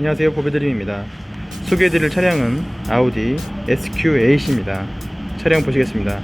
안녕하세요 보배드림입니다. 소개해드릴 차량은 아우디 SQ8입니다. 차량 보시겠습니다.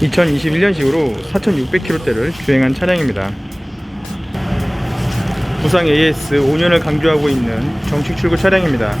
2021년식으로 4600km대를 주행한 차량입니다. 부상 AS 5년을 강조하고 있는 정식 출고 차량입니다.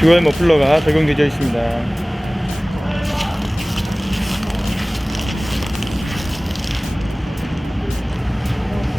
듀얼 머플러가 적용되어 있습니다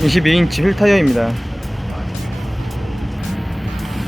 22인치 휠 타이어입니다.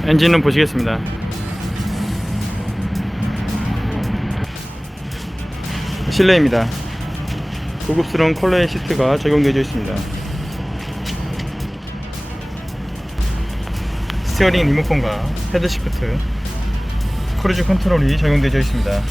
엔진은 보시겠습니다. 실내입니다. 고급스러운 컬러의 시트가 적용되어 있습니다. 스티어링 리모컨과 헤드 시프트, 크루즈 컨트롤이 적용되어 있습니다.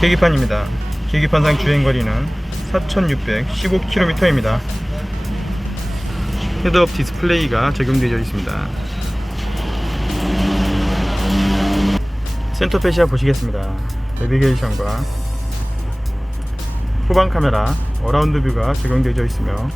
계기판입니다. 계기판상 주행거리는 4,615km입니다. 헤드업 디스플레이가 적용되어 있습니다. 센터 페시아 보시겠습니다. 내비게이션과 후방 카메라, 어라운드 뷰가 적용되어 있으며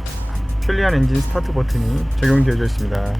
편리한 엔진 스타트 버튼이 적용되어 있습니다.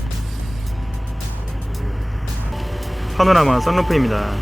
파노라마 썬루프입니다.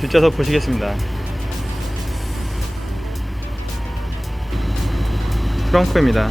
뒷좌석 보시겠습니다. 트렁크입니다.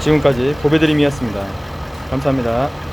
지금까지 보배드림이었습니다. 감사합니다.